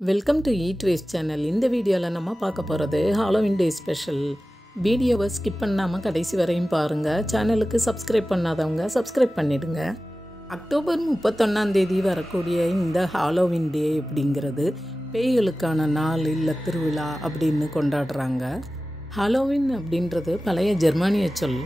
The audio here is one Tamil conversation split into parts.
Welcome to eat waste channel இந்த வீடியோவில் நம்ம பார்க்க போகிறது ஹாலோவின் டே ஸ்பெஷல் வீடியோவை ஸ்கிப் பண்ணாமல் கடைசி வரையும் பாருங்கள் சேனலுக்கு சப்ஸ்கிரைப் பண்ணாதவங்க சப்ஸ்கிரைப் பண்ணிடுங்க. அக்டோபர் முப்பத்தொன்னாந்தேதி வரக்கூடிய இந்த ஹாலோவின் டே அப்படிங்கிறது பேய்களுக்கான நாள் இல்லை திருவிழா அப்படின்னு கொண்டாடுறாங்க. ஹாலோவின் அப்படின்றது பழைய ஜெர்மானிய சொல்.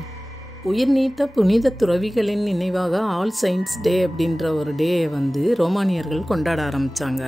உயிர் நீத்த புனித துறவிகளின் நினைவாக ஆல் சயின்ஸ் டே அப்படின்ற ஒரு டேயை வந்து ரோமானியர்கள் கொண்டாட ஆரம்பித்தாங்க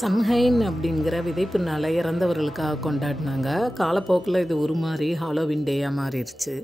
சம்ஹைன் அப்படிங்கிற விதைப்பு நாளை இறந்தவர்களுக்காக கொண்டாடினாங்க. காலப்போக்கில் இது உருமாறி ஹாலோவின் டேயாக மாறிடுச்சு.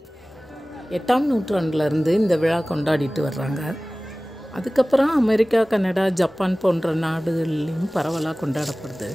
எட்டாம் நூற்றாண்டுலேருந்து இந்த விழா கொண்டாடிட்டு வர்றாங்க. அதுக்கப்புறம் அமெரிக்கா கனடா ஜப்பான் போன்ற நாடுகள்லையும் பரவலாக கொண்டாடப்படுது.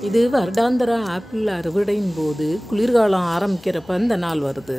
இது வருடாந்திர ஆப்பிள் அறுவடையின் போது குளிர்காலம் ஆரம்பிக்கிறப்ப இந்த நாள் வருது.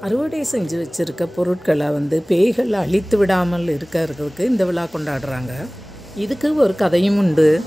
அறுவடை செஞ்சு வச்சுருக்க பொருட்களை வந்து பேய்கள் அழித்து விடாமல் இருக்கிறதுக்கு இந்த விழா கொண்டாடுறாங்க. இதுக்கு ஒரு கதையும் உண்டு.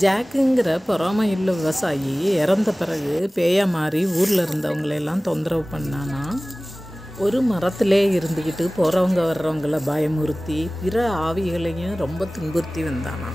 ஜாக்குங்கிற பொறாமையுள்ள விவசாயி இறந்த பிறகு பேயா மாறி ஊரில் இருந்தவங்களெல்லாம் தொந்தரவு பண்ணானா? ஒரு மரத்திலே இருந்துக்கிட்டு போகிறவங்க வர்றவங்கள பயமுறுத்தி பிற ஆவிகளையும் ரொம்ப துன்புறுத்தி வந்தானா?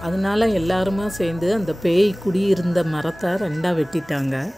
அதனால் எல்லாருமா சேர்ந்து அந்த பேய் குடியிருந்த மரத்தை ரெண்டாக வெட்டிட்டாங்க.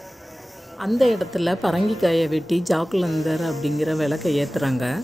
அந்த இடத்துல பரங்கிக்காயை வெட்டி ஜாக்குலந்தர் அப்படிங்கிற விளக்கை ஏற்றுறாங்க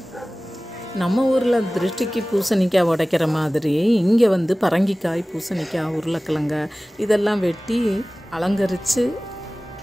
நம்ம ஊரில் திருஷ்டிக்கு பூசணிக்காய் உடைக்கிற மாதிரி இங்கே வந்து பரங்கிக்காய் பூசணிக்காய் உருளைக்கிழங்க இதெல்லாம் வெட்டி அலங்கரித்து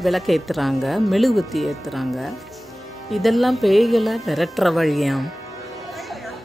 விளக்கேற்றுறாங்க மெழுகுவத்தி ஏற்றுறாங்க இதெல்லாம் பேய்களை விரட்டுற வழியாம்.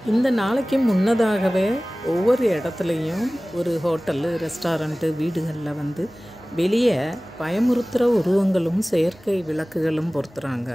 இந்த நாளைக்கு முன்னதாகவே ஒவ்வொரு இடத்துலையும் ஒரு ஹோட்டலு ரெஸ்டாரண்ட்டு வீடுகளில் வந்து வெளியே பயமுறுத்துகிற உருவங்களும் செயற்கை விளக்குகளும் பொறுத்துறாங்க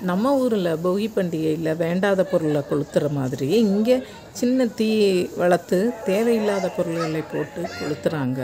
நம்ம ஊரில் போகி பண்டிகையில் வேண்டாத பொருளை கொளுத்துற மாதிரி இங்கே சின்ன தீ வளர்த்து தேவையில்லாத பொருள்களை போட்டு கொளுத்துறாங்க.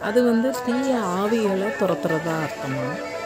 அது வந்து தீய ஆவிகளை துரத்துறதா அர்த்தமாக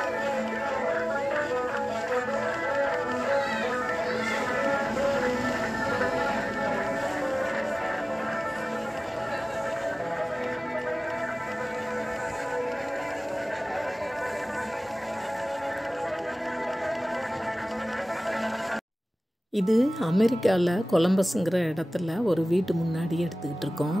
இது அமெரிக்காவில் கொலம்பஸ்ங்கிற இடத்துல ஒரு வீட்டு முன்னாடி எடுத்துக்கிட்டு இருக்கோம்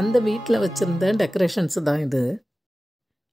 அந்த வீட்டில் வச்சுருந்த டெக்கரேஷன்ஸ் தான் இது.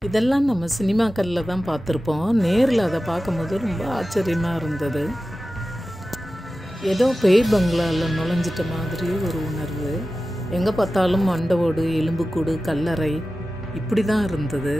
இதெல்லாம் நம்ம சினிமாக்களில் தான் பார்த்துருப்போம். நேரில் அதை பார்க்கும்போது ரொம்ப ஆச்சரியமாக இருந்தது. ஏதோ பேய் பங்களாவில் நுழைஞ்சிட்ட மாதிரி ஒரு உணர்வு. எங்கே பார்த்தாலும் மண்டவோடு எலும்புக்கூடு கல்லறை இப்படி தான் இருந்தது.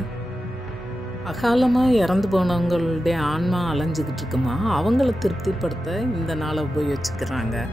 அகாலமாக இறந்து போனவங்களுடைய ஆன்மா அலைஞ்சிக்கிட்டு இருக்குமா? அவங்கள திருப்திப்படுத்த இந்த நாளை உபயோகிச்சுக்கிறாங்க.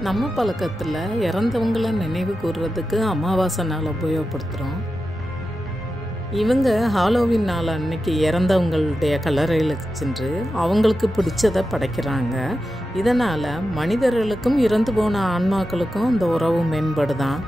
நம்ம பழக்கத்தில் இறந்தவங்களை நினைவு கூறுறதுக்கு அமாவாசை நாளை உபயோகப்படுத்துகிறோம் இவங்க ஹாலோவின் நாள் அன்னைக்கு இறந்தவங்களுடைய கல்லறைகளுக்கு சென்று அவங்களுக்கு பிடிச்சதை படைக்கிறாங்க. இதனால் மனிதர்களுக்கும் இறந்து போன ஆன்மாக்களுக்கும் அந்த உறவு மேம்படுதான்.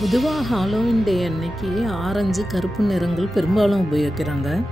பொதுவாக ஹாலோவின் டே அன்னைக்கு ஆரஞ்சு கருப்பு நிறங்கள் பெரும்பாலும் உபயோகிக்கிறாங்க.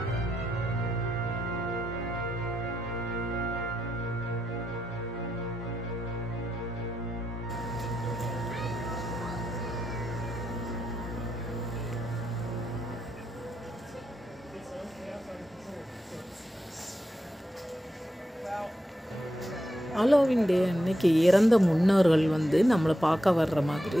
ஹாலோவின் டே அன்னைக்கு இறந்த முன்னோர்கள் வந்து நம்மளை பார்க்க வர்ற மாதிரி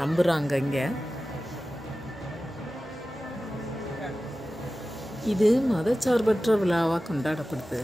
நம்புகிறாங்க இங்கே. இது மதச்சார்பற்ற விழாவாக கொண்டாடப்படுது.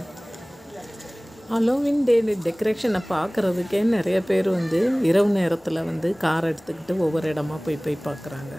ஹலோவின் டே டெக்கரேஷனை பார்க்குறதுக்கே நிறைய பேர் வந்து இரவு நேரத்தில் வந்து கார் எடுத்துக்கிட்டு ஒவ்வொரு இடமா போய் போய் பார்க்குறாங்க.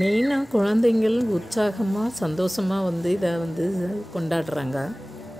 மெயினாக குழந்தைங்கள் உற்சாகமாக சந்தோஷமாக வந்து இதை வந்து கொண்டாடுறாங்க.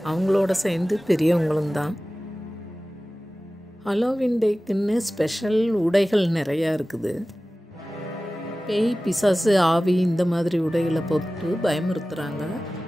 அவங்களோட சேர்ந்து பெரியவங்களும் தான். ஹலோவின் டேக்குன்னு ஸ்பெஷல் உடைகள் நிறையா இருக்குது. பேய் பிசாசு ஆவி இந்த மாதிரி உடைகளை போட்டு பயமுறுத்துகிறாங்க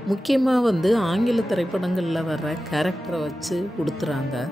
முக்கியமாக வந்து ஆங்கில திரைப்படங்களில் வர்ற கேரக்டரை வச்சு கொடுத்துறாங்க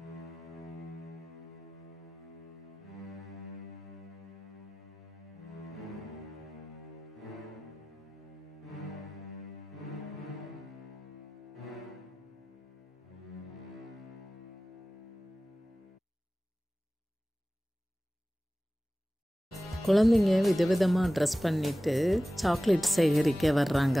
குழந்தைங்க விதவிதமாக ட்ரெஸ் பண்ணிட்டு சாக்லேட் சேகரிக்க வர்றாங்க.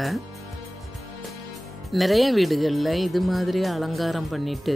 நிறைய வீடுகளில் இது மாதிரி அலங்காரம் பண்ணிட்டு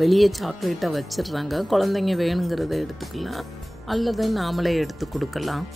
வெளியே சாக்லேட்டை வச்சிடுறாங்க குழந்தைங்க வேணுங்கிறத எடுத்துக்கலாம். அல்லது நாமளே எடுத்து கொடுக்கலாம்.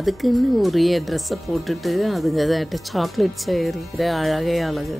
அதுக்குன்னு ஒரே ட்ரெஸ்ஸை போட்டுட்டு அதுங்க சாக்லேட் சேகரிக்கிற அழகே அழகு.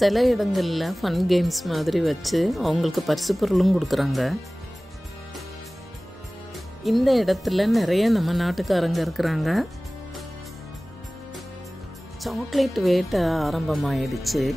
சில இடங்களில் ஃபன் கேம்ஸ் மாதிரி வச்சு அவங்களுக்கு பரிசு பொருளும் கொடுக்குறாங்க. இந்த இடத்துல நிறைய நம்ம நாட்டுக்காரங்க இருக்கிறாங்க. சாக்லேட் வேட்டை ஆரம்பமாயிடுச்சு.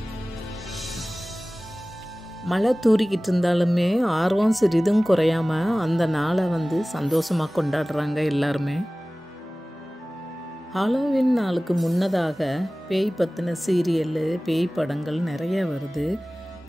மழை தூறிக்கிட்டு இருந்தாலுமே ஆர்வம் சிறிதும் குறையாம அந்த நாளை வந்து சந்தோஷமாக கொண்டாடுறாங்க எல்லாருமே. ஹாலோவின் நாளுக்கு முன்னதாக பேய் பற்றின சீரியலு பேய் படங்கள் நிறைய வருது.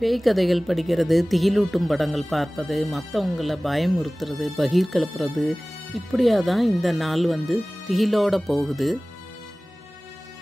பேய் கதைகள் படிக்கிறது திகிலூட்டும் படங்கள் பார்ப்பது மற்றவங்கள பயமுறுத்துறது பகீர் கிளப்புறது இப்படியாக தான் இந்த நாள் வந்து திகிலோட போகுது.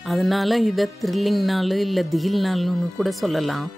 அதனால் இதை த்ரில்லிங் நாள் இல்லை திகில் நாள்னு கூட சொல்லலாம்.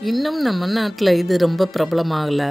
இன்னும் நம்ம நாட்டில் இது ரொம்ப பிரபலமாகலை.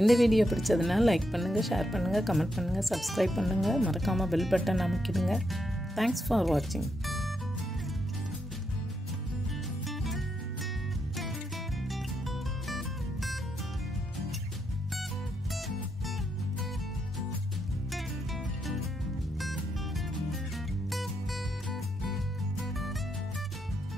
இந்த வீடியோ பிடிச்சதுன்னா லைக் பண்ணுங்கள் ஷேர் பண்ணுங்கள் கமெண்ட் பண்ணுங்கள் சப்ஸ்கிரைப் பண்ணுங்கள் மறக்காமல் பெல் பட்டன் அமைக்கிடுங்க. தேங்க்ஸ் ஃபார் வாட்சிங்